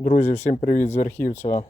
Друзі, всім привіт з Верхівцева.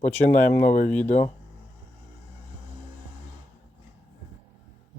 Починаємо нове відео.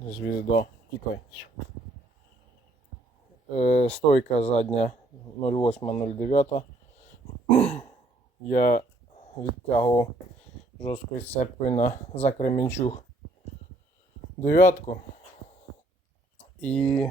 Звізда, тікай. Е, стойка задня 08.09. Я відтягував жорсткою сцепкою на закремінчуг дев'ятку. І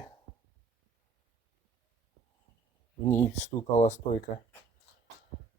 в ній стукала стойка.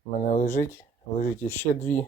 У мене лежить, лежить іще дві.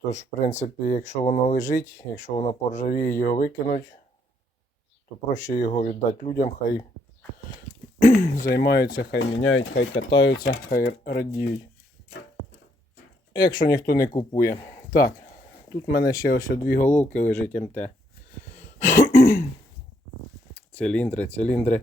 Тож, в принципі, якщо воно лежить, якщо воно поржавіє, його викинуть, то проще його віддати людям, хай займаються, хай міняють, хай катаються, хай радіють. Якщо ніхто не купує. Так, тут в мене ще ось дві головки лежить МТ. Циліндри, циліндри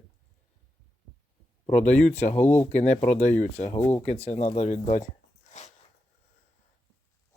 продаються, головки не продаються. Головки це треба віддати.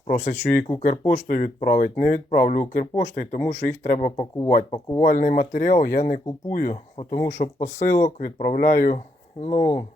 Просить, що їх Укрпоштою відправити. Не відправлю Укрпоштою, тому що їх треба пакувати. Пакувальний матеріал я не купую, тому що посилок відправляю, ну,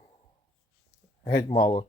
геть мало.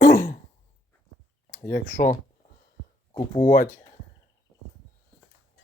Якщо купувати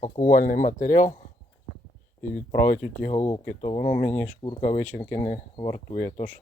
пакувальний матеріал, і відправити у ті головки, то воно мені шкурка вичинки не вартує. Тож,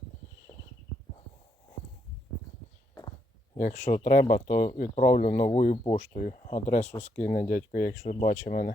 якщо треба, то відправлю новою поштою. Адресу скине дядько, якщо бачить мене.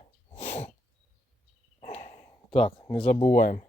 Так, не забуваємо.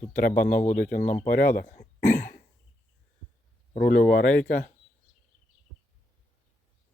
Тут треба наводити нам порядок. Рульова рейка.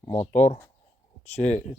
Мотор. Че...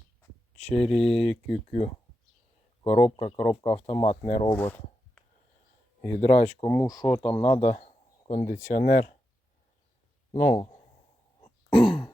Коробка, коробка автомат, не робот. Гідрач, кому що там треба, кондиціонер. Ну,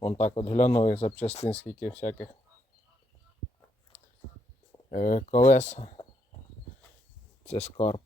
вон так от глянули запчастин, скільки всяких. Е, колеса. Це скарб.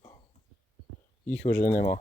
Їх вже нема.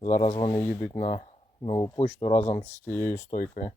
Зараз вони їдуть на нову почту разом з тією стойкою.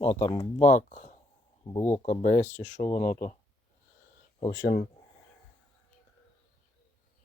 Ну а там бак, блок АБС чи що воно то. В общем,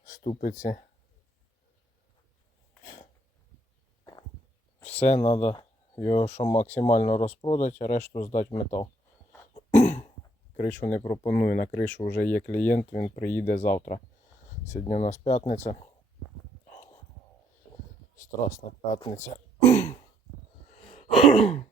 ступиці. Все треба його що максимально розпродати, а решту здати в метал. Кришу не пропоную, на кришу вже є клієнт, він приїде завтра. Сьогодні у нас п'ятниця. Страсна п'ятниця.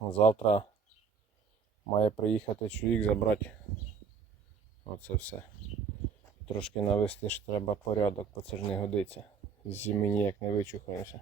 Завтра має приїхати чоловік забрати оце все. Трошки навести ж треба порядок, бо це ж не годиться. З зими ніяк не вичухаємося.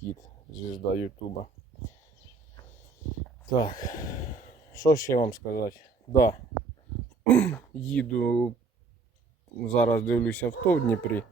Кіт, звізда Ютуба. Так, що ще вам сказати? Да. Їду, зараз дивлюся авто в Дніпрі.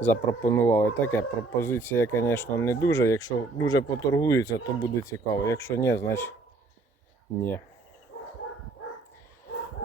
Запропонували таке. Пропозиція, звісно, не дуже. Якщо дуже поторгуються, то буде цікаво. Якщо ні, значить ні.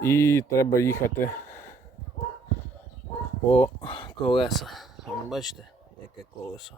І треба їхати по колеса. Бачите, яке колесо.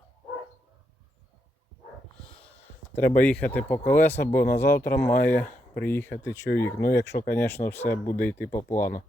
Треба їхати по колеса, бо на завтра має приїхати чоловік. Ну, якщо, звісно, все буде йти по плану,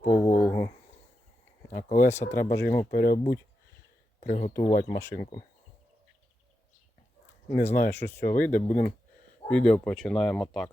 по Волгу. А колеса треба ж йому переобуть, приготувати машинку. Не знаю, що з цього вийде, будемо відео починаємо так.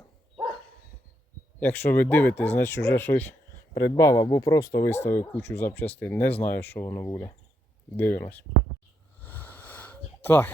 Якщо ви дивитесь, значить вже щось придбав або просто виставив кучу запчастин. Не знаю, що воно буде. Дивимось. Так.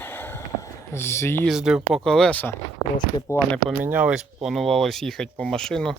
З'їздив по колеса, трошки плани помінялись, планувалось їхати по машину,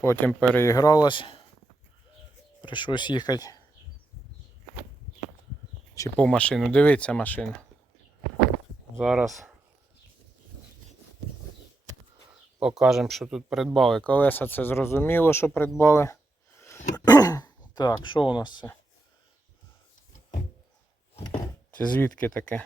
потім переігралось. Прийшлось їхати. Чи по машину, дивіться машину. Зараз покажемо, що тут придбали. Колеса це зрозуміло, що придбали. так, що у нас це? Це звідки таке?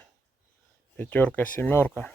П'ятерка, сімерка.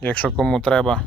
Якщо кому треба,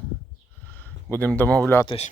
будемо домовлятись.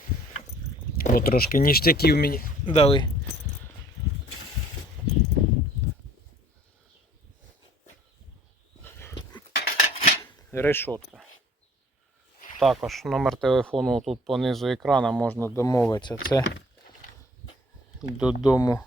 Бо трошки ніштяків мені дали. Решотка. Також номер телефону тут понизу екрана можна домовитися. Це додому.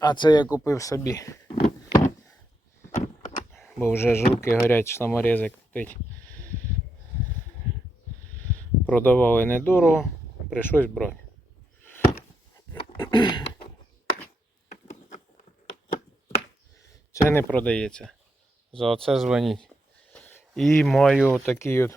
А це я купив собі. Бо вже ж горять саморези крутить. Продавали недорого, прийшлось брати. Це не продається. За оце дзвоніть. І маю такий от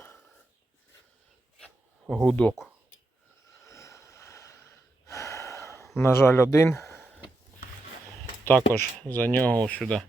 гудок. На жаль, один. Також за нього сюди.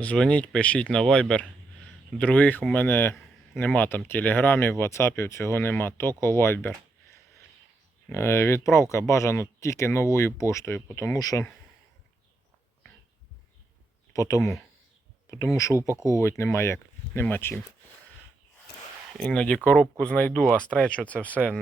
Дзвоніть, пишіть на Viber. Других у мене нема там телеграмів, ватсапів, цього нема. Тільки Viber. Е, Відправка бажано тільки новою поштою, тому що. Потому. Тому що упаковувати нема як, нема чим. Іноді коробку знайду, а стречу це все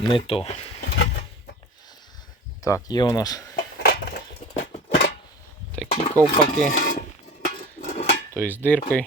не то. Так, є у нас такі ковпаки. Тобто з диркою.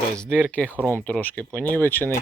Без дирки, хром трошки понівечений.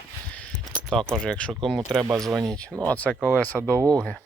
Також, якщо кому треба, дзвоніть. Ну, а це колеса до Волги.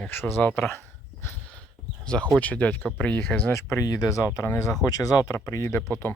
Якщо завтра захоче дядько приїхати, значить приїде завтра. Не захоче завтра, приїде потім.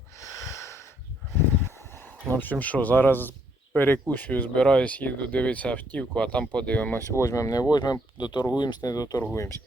В общем, що, зараз перекусую, збираюсь, їду дивитися автівку, а там подивимось, возьмемо, не возьмемо, доторгуємось, не доторгуємось.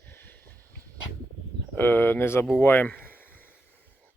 Е, не забуваємо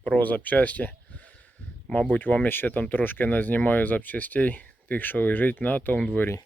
про запчасті. Мабуть, вам ще там трошки назнімаю запчастей, тих, що лежить на тому дворі.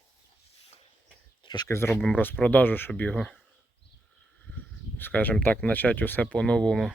Трошки зробимо розпродажу, щоб його, скажімо так, почати усе по-новому.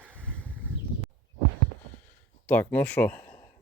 Так, ну що,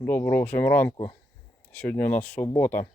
доброго всім ранку. Сьогодні у нас субота.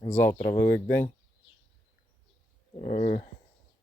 Завтра Великдень. Е,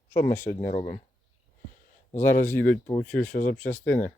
Що ми сьогодні робимо? Зараз їдуть по цю всю запчастини.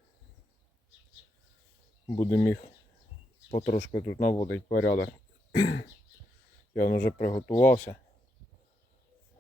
Будемо їх потрошки тут наводити порядок. Я вже приготувався.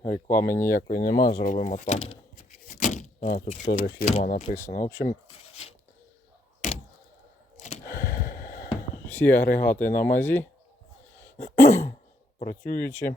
Реклами ніякої нема, зробимо так. А, тут теж фірма написана. В общем, всі агрегати на мазі. Працюючи.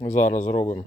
Зараз робимо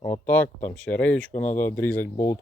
отак. Там ще реєчку треба відрізати болт,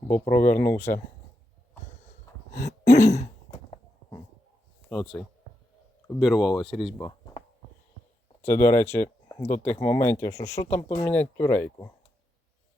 бо провернувся. Оцей. Обірвалась різьба. Це, до речі, до тих моментів, що що там поміняти ту рейку?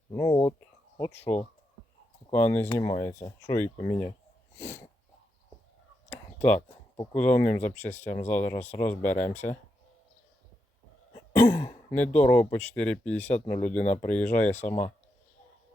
Ну от, от що. Вона не знімається. Що її поміняти? Так, по кузовним запчастям зараз розберемося. Недорого по 4,50, ну людина приїжджає сама.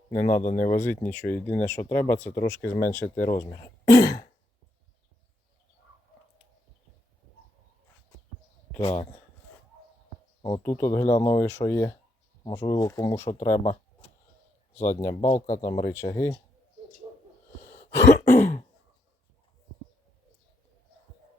Не треба не возити нічого. Єдине, що треба, це трошки зменшити розмір. Так. Отут от глянули, що є. Можливо, кому що треба. Задня балка, там рычаги.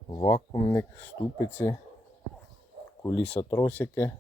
Вакуумник, ступиці, куліса тросики,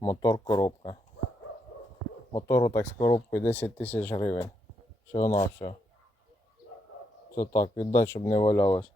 мотор коробка. Мотору так з коробкою 10 тисяч гривень. Всього на все. Це так, віддай, щоб не валялось.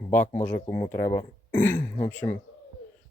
Бак може кому треба. В общем,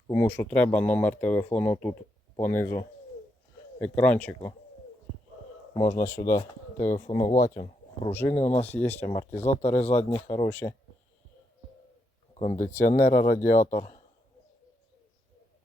кому що треба, номер телефону тут понизу екранчику. Можна сюди телефонувати. Пружини у нас є, амортизатори задні хороші. Кондиціонер, радіатор.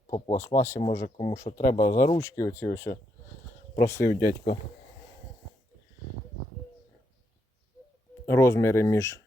По пластмасі може кому що треба. За ручки оці ось просив дядько. Розміри між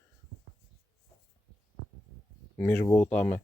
між болтами.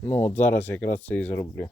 Ну от зараз якраз це і зроблю.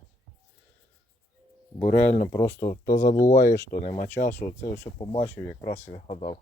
Бо реально просто то забуваєш, то нема часу. Це все побачив, якраз і згадав.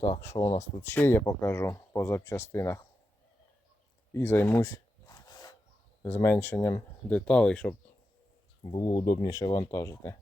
Так, що у нас тут ще я покажу по запчастинах. І займусь зменшенням деталей, щоб було удобніше вантажити.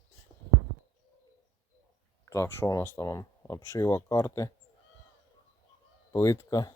Так, що у нас там? Обшива карти, плитка.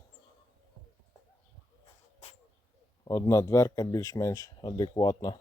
Одна дверка більш-менш адекватна.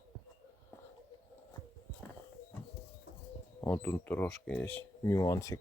О, тут трошки є нюансик.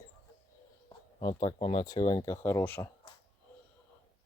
А так вона ціленька, хороша.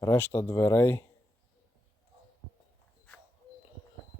Решта дверей.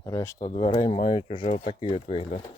Решта дверей мають уже отакий от вигляд.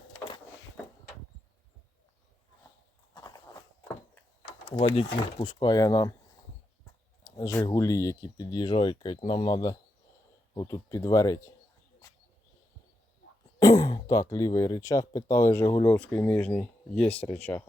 Владик їх пускає на Жигулі, які під'їжджають, кажуть, нам треба отут підварити. так, лівий речах питали Жигульовський нижній. Є речах.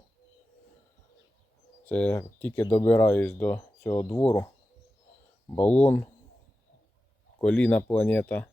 Це я тільки добираюсь до цього двору. Балон, коліна планета,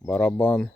барабан,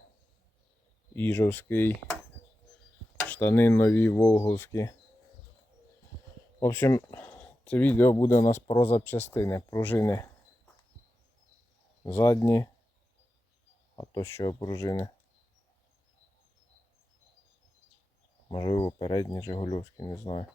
Іжовський, штани нові волговські. В общем, це відео буде у нас про запчастини, пружини задні, а то що пружини. Можливо, передні Жигульовські, не знаю.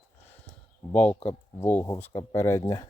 Балка Волговська передня.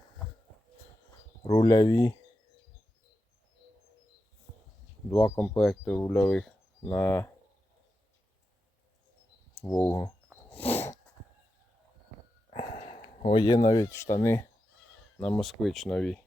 Рульові. Два комплекти рульових на Волгу. О, є навіть штани на москвич нові.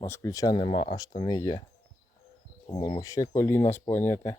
Москвича нема, а штани є. По-моєму, ще коліна з планети.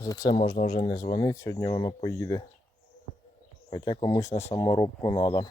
За це можна вже не дзвонити, сьогодні воно поїде. Хоча комусь на саморобку треба.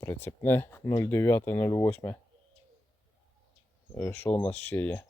Прицепне 09.08. Е, Що у нас ще є?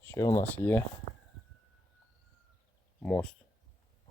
Ще у нас є мост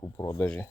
у продажі.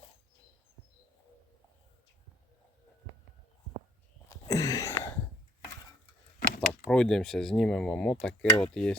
Так, пройдемося, знімемо. Мо таке от є.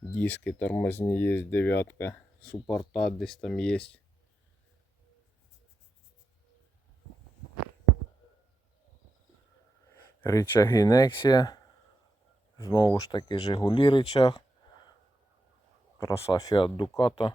Диски тормозні є, дев'ятка. Супорта десь там є. Рычаги Nexia. Знову ж таки Жигулі рычаг. Краса Fiat Ducato.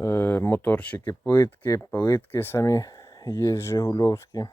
Е, Моторчики плитки, плитки самі є Жигульовські.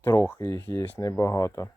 Трохи їх є, небагато.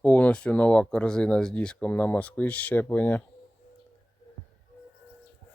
Повністю нова корзина з диском на Москвич щеплення.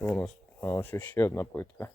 У нас? А, ось ще одна плитка.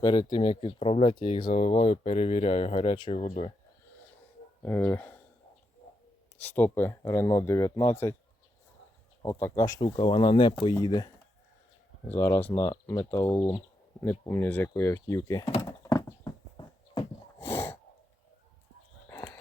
Перед тим як відправляти, я їх заливаю, перевіряю гарячою водою. Е, Стопи Renault 19. Отака штука, вона не поїде. Зараз на металолом. Не пам'ятаю з якої автівки.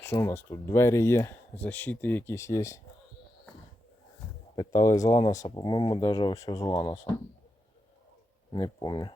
Що у нас тут? Двері є, защити якісь є. Питали з Ланоса, по-моєму, навіть ось з Ланоса. Не пам'ятаю.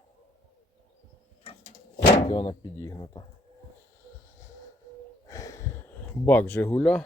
Тільки вона підігнута. Бак Жигуля.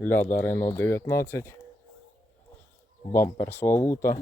Ляда Рено 19. Бампер Славута.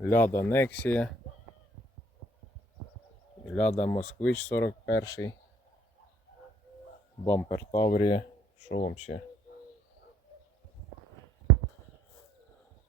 Ляда Нексія. Ляда Москвич 41. Бампер Таврія. Що вам ще?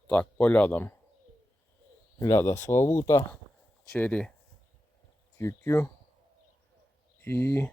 Так, по лядам. Ляда Славута, Черry QQ і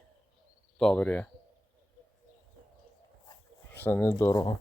Таврія. Все недорого.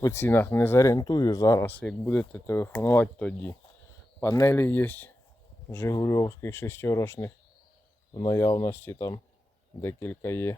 По цінах не зорієнтую зараз. Як будете телефонувати, тоді. Панелі є Жигульовських шестерочних в наявності там декілька є.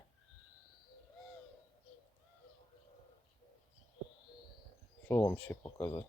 Що вам ще показати?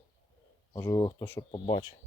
Можливо, хто що побачить.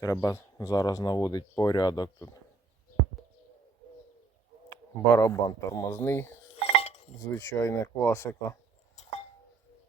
Треба зараз наводити порядок тут. Барабан тормозний, звичайна класика.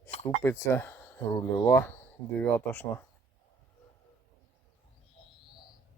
Ступиця, рульова дев'ятошна.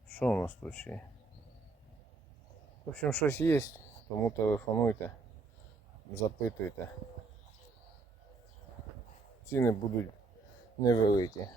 Що у нас тут ще? є? В общем, щось є, тому телефонуйте, запитуйте. Ціни будуть невеликі.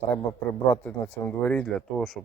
Треба прибрати на цьому дворі для того, щоб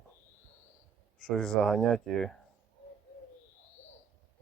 щось заганяти і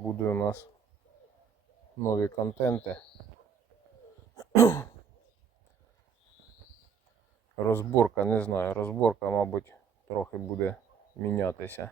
буде у нас нові контенти. Розборка, не знаю, розборка, мабуть, трохи буде мінятися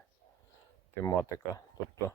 тематика. Тобто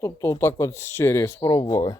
Тобто отак от з чері спробували.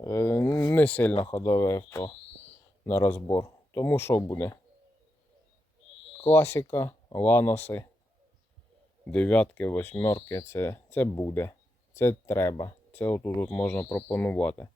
Е, Не сильно ходове авто на розбор. Тому що буде? Класика, ланоси, дев'ятки, восьмерки, це, це буде. Це треба. Це отут от можна пропонувати.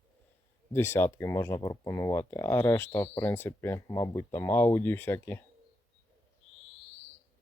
Десятки можна пропонувати. А решта, в принципі, мабуть, там ауді всякі.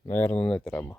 Наверно, не треба.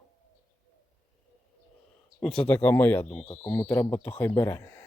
Ну, це така моя думка. Кому треба, то хай бере.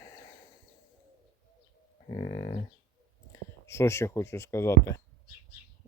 Що ще хочу сказати?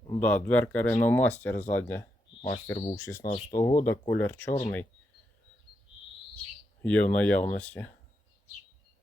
Да, дверка Renault Master задня. Мастер був 16-го года, колір чорний. Є в наявності.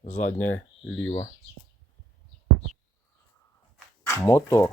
Задня ліва. Мотор.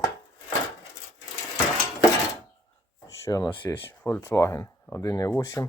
Ще у нас є Volkswagen 1.8.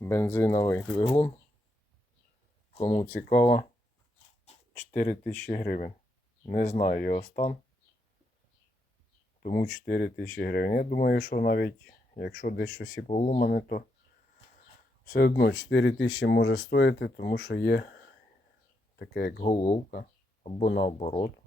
Бензиновий двигун. Кому цікаво. 4000 гривень. Не знаю його стан. Тому 4000 гривень. Я думаю, що навіть якщо десь щось і поломане, то все одно 4000 може стоїти, тому що є таке як головка. Або наоборот.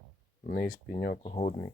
Низ піньок годний.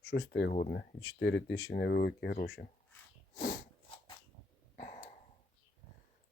Щось то й годне. І 4000 невеликі гроші.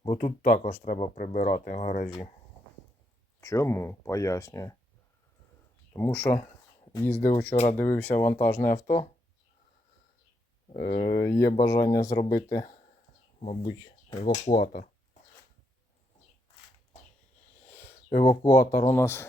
Бо тут також треба прибирати в гаражі. Чому? Пояснюю. Тому що їздив вчора, дивився вантажне авто. Е, є бажання зробити, мабуть, евакуатор. Евакуатор у нас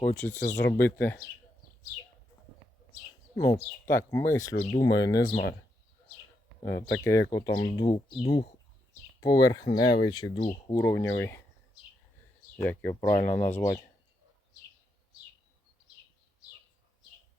хочеться зробити. Ну, так, мислю, думаю, не знаю. Е, таке, як отам двох, двохповерхневий чи двохуровневий. Як його правильно назвати?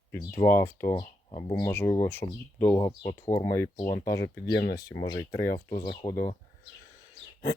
Під два авто. Або можливо, щоб довга платформа і по вантажопідємності, може й три авто заходило.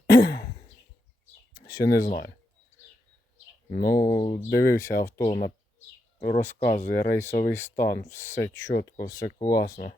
Ще не знаю. Ну, дивився авто на розказує рейсовий стан, все чітко, все класно.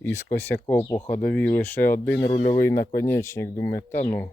Із косяков по ходовій лише один рульовий наконечник. Думаю, та ну,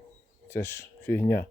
це ж фігня.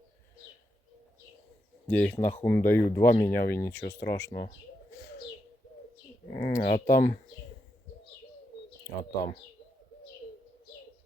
Я їх нахуй даю, два міняв і нічого страшного. А там. А там.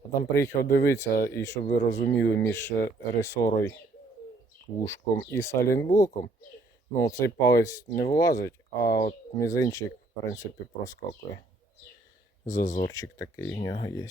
А там приїхав дивитися, і щоб ви розуміли, між е, ресорою, вушком і салінблоком. Ну, цей палець не влазить, а от мізинчик, в принципі, проскакує. Зазорчик такий в нього є.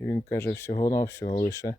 Він каже, всього-навсього лише.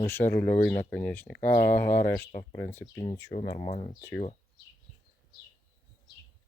Лише рульовий наконечник. А, решта, в принципі, нічого, нормально, ціло.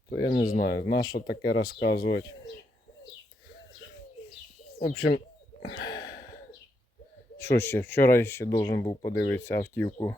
То я не знаю, на що таке розказувати. В общем, що ще? Вчора ще должен був подивитися автівку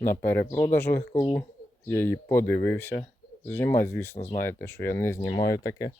на перепродаж легкову. Я її подивився. Знімати, звісно, знаєте, що я не знімаю таке.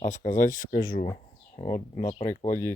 А сказати скажу. От на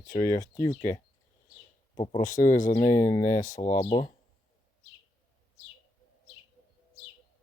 цієї автівки попросили за неї не слабо.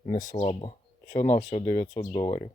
Не слабо. Все на все 900 доларів.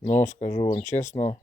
Ну, скажу вам чесно,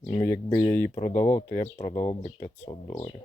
ну, якби я її продавав, то я б продавав би 500 доларів.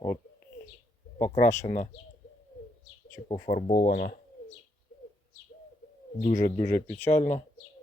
От покрашена чи пофарбована. Дуже-дуже печально.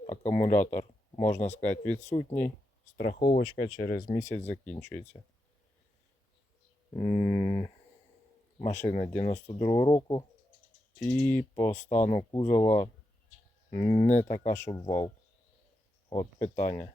Акумулятор, можна сказати, відсутній. Страховочка через місяць закінчується. Машина 92 року. І по стану кузова не така, щоб вау. От питання.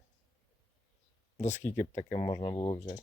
За скільки б таке можна було взяти?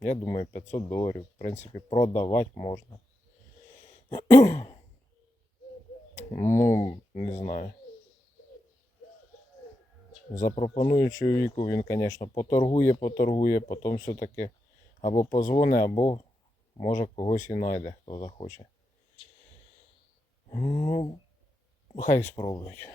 Я думаю, 500 доларів. В принципі, продавати можна. ну, не знаю. Запропоную чоловіку, він, звісно, поторгує, поторгує, потім все-таки або позвоне, або може когось і знайде, хто захоче. Ну, хай спробують.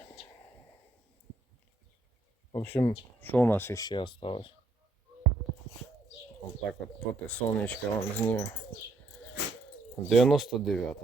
В общем, що у нас ще осталось? Вот так от проти сонечка вам знімемо. 99.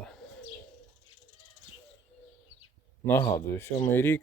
Нагадую, сьомий рік,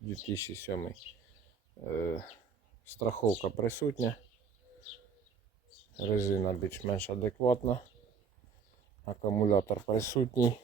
2007. Е, страховка присутня. Резина більш-менш адекватна. Акумулятор присутній.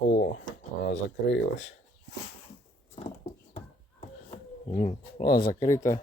О, вона закрилась. Вона закрита.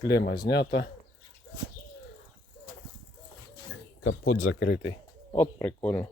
Клема знята. Капот закритий. От прикольно.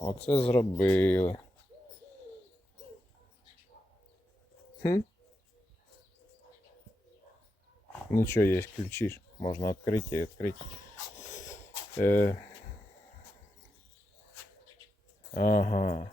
Оце зробили. Хм. Нічого є, ключі ж. Можна відкрити і відкрити. Е... Ага.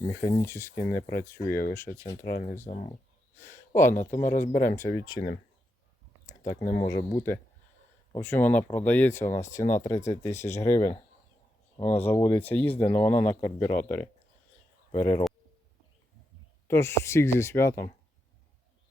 Механічно не працює, лише центральний замок. Ладно, то ми розберемося, відчинимо. Так не може бути. В общем, вона продається, у нас ціна 30 тисяч гривень. Вона заводиться, їздить, але вона на карбюраторі. Перероб. Тож, всіх зі святом.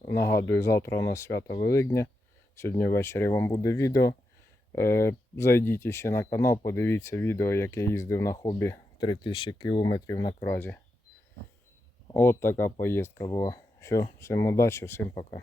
Нагадую, завтра у нас свято Великдня. Сьогодні ввечері вам буде відео. Е, Зайдіть ще на канал, подивіться відео, як я їздив на хобі 3000 км на кразі. От така поїздка була. Все, всім удачі, всім пока.